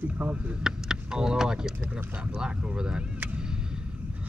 Be confident. Oh no, I keep picking up that black over that.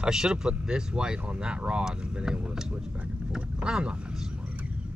I should have put this white on that rod and been able to switch back and forth. I'm not that smart.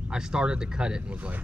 I started to cut it and was like,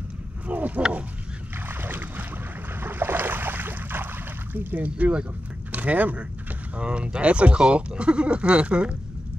He came through like a hammer. um, that That's a calls call.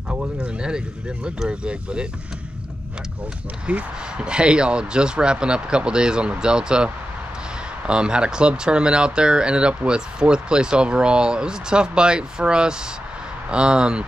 I wasn't gonna net it because it didn't look very big, but it that calls something. Hey y'all, just wrapping up a couple days on the Delta. Um, had a club tournament out there, ended up with fourth place overall. It was a tough bite for us. Um,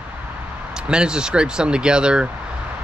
managed to scrape some together,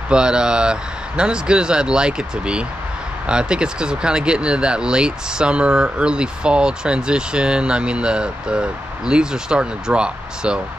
but uh, not as good as I'd like it to be. I think it's because we're kind of getting into that late summer, early fall transition. I mean, the the leaves are starting to drop. So,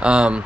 um,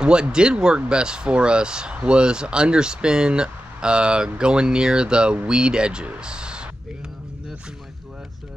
what did work best for us was underspin uh, going near the weed edges. Nothing like the last set.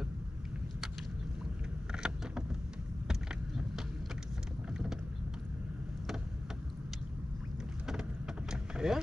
Yeah?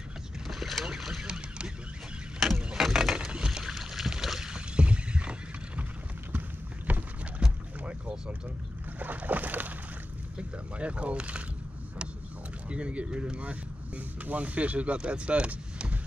That might call something. I think that might Yeah, call. Call. You're gonna get rid of my one fish is about that size.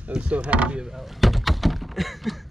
I was so happy about.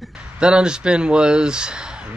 That underspin was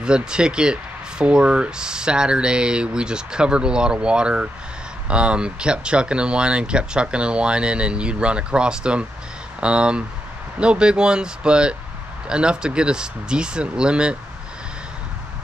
the ticket for Saturday. We just covered a lot of water, um, kept chucking and whining, kept chucking and whining, and you'd run across them. Um, no big ones, but enough to get a decent limit.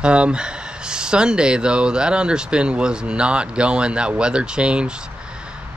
Um, Sunday, though, that underspin was not going. That weather changed.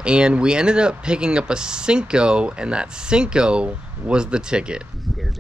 And we ended up picking up a Senko, and that Senko was the ticket.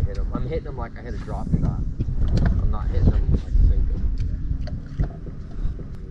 Hit him. I'm hitting him like I hit a drop shot. I'm not hitting him like a Senko.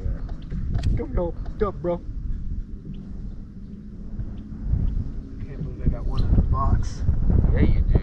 Yeah. Go, go, go, bro. Can't believe I got one in the box. Yeah, you do.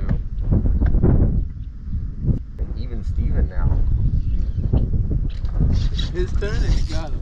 Even Steven now. His turn and he got him.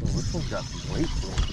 Oh, this one's got some weight to it.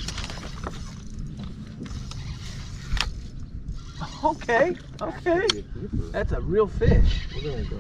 Okay, okay. Be a keeper. That's a real fish. We're gonna go.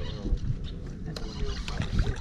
That's a real fucking fish.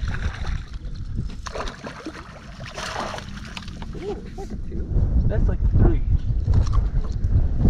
Ooh, it's like a two. That's like a three.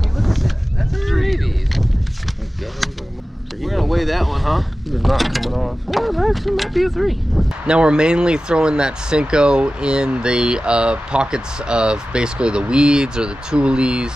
Hey, look at that. That's a three. We're gonna weigh that one, huh? It's not coming off. Well, that actually might be a three. Now we're mainly throwing that Senko in the uh, pockets of basically the weeds or the tules.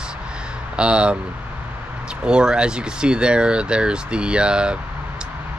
Um, or as you can see there, there's the uh,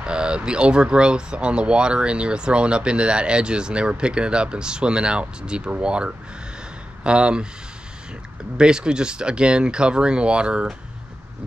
uh, the overgrowth on the water, and you were throwing up into that edges, and they were picking it up and swimming out to deeper water. Um, basically, just again covering water,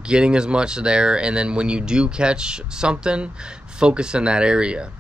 getting as much there, and then when you do catch something, focus in that area.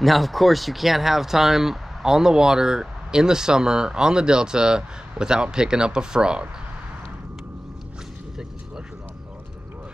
Now, of course, you can't have time on the water in the summer on the delta without picking up a frog. Take the sweatshirt off, though, I'll tell you what.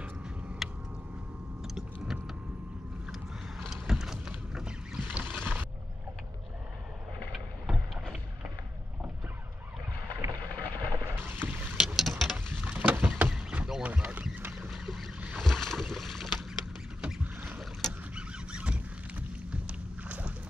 Don't worry about it.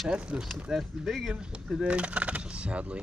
That's the that's the big one today. Sadly,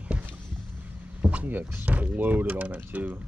he exploded on it too.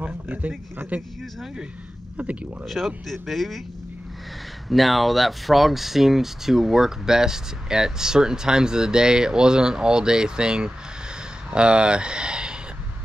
Huh? I, You I think? think, I think. he was hungry. I think he wanted it. Choked it, baby. Now that frog seems to work best at certain times of the day. It wasn't an all-day thing. Uh,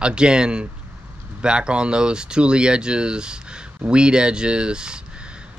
again, back on those tule edges, weed edges.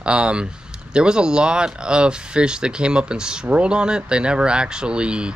Um, there was a lot of fish that came up and swirled on it. They never actually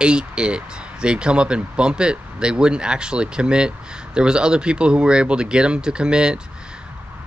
ate it. They'd come up and bump it. They wouldn't actually commit. There was other people who were able to get them to commit.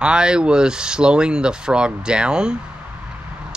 I was slowing the frog down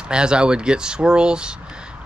as I would get swirls,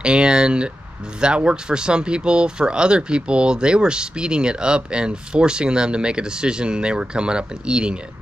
and that worked for some people. For other people, they were speeding it up and forcing them to make a decision, and they were coming up and eating it.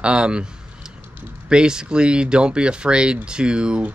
Um, basically, don't be afraid to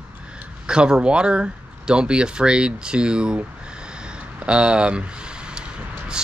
cover water. Don't be afraid to um,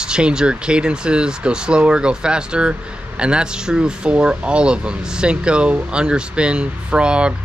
change your cadences, go slower, go faster. And that's true for all of them Senko, underspin, frog.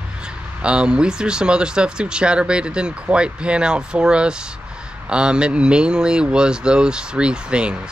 Um, we threw some other stuff through chatterbait. It didn't quite pan out for us. Um, it mainly was those three things.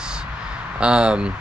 Um,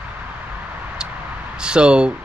so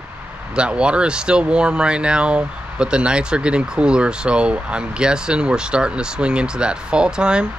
that water is still warm right now, but the nights are getting cooler. So I'm guessing we're starting to swing into that fall time.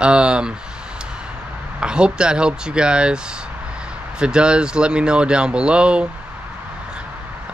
Um, I hope that helped you guys. If it does, let me know down below.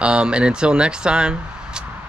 Um, and until next time,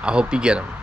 I hope you get them.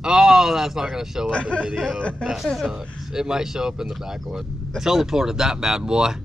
oh, that's not gonna show up in video. That sucks. It might show up in the back one. Teleported that bad boy.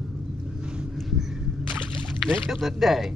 Think of the day.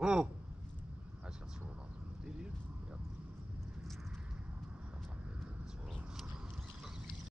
Oh.